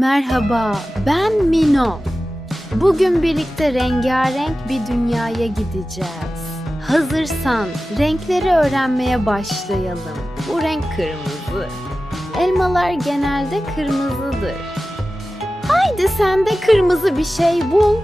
Merhaba, ben Mino. Bugün birlikte rengarenk bir dünyaya gideceğiz. Hazırsan renkleri öğrenmeye başlayalım. Bu renk kırmızı. Elmalar genelde kırmızıdır. Haydi sen de kırmızı bir şey bul.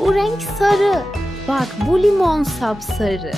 Bu renk sarı. Bak bu limon sapsarı.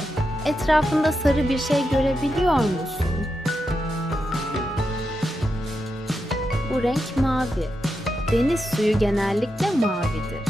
Etrafında sarı bir şey görebiliyor musun? Bu renk mavi. Deniz suyu genellikle mavidir.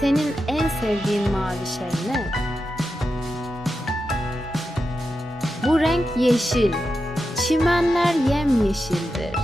Senin en sevdiğin mavi şey ne? Bu renk yeşil. Çimenler yemyeşildir.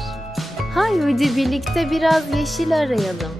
Haydi birlikte biraz yeşil arayalım.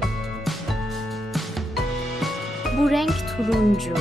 Bu renk turuncu.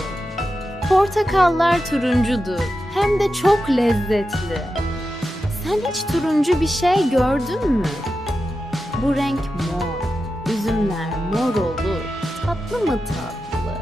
Portakallar turuncudur. Hem de çok lezzetli. Sen hiç turuncu bir şey gördün mü? Bu renk mor. Üzümler mor olur. Tatlı mı tatlı?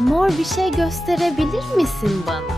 Mor bir şey gösterebilir misin bana?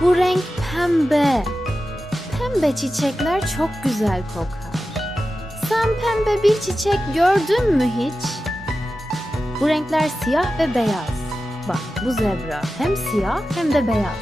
Bu renk pembe. Pembe çiçekler çok güzel kokar. Sen pembe bir çiçek gördün mü hiç? Bu renkler siyah ve beyaz. Bak bu zebra hem siyah hem de beyaz.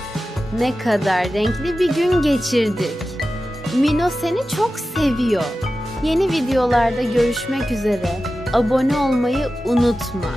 Ne kadar renkli bir gün geçirdik. Mino seni çok seviyor. Yeni videolarda görüşmek üzere. Abone olmayı unutma.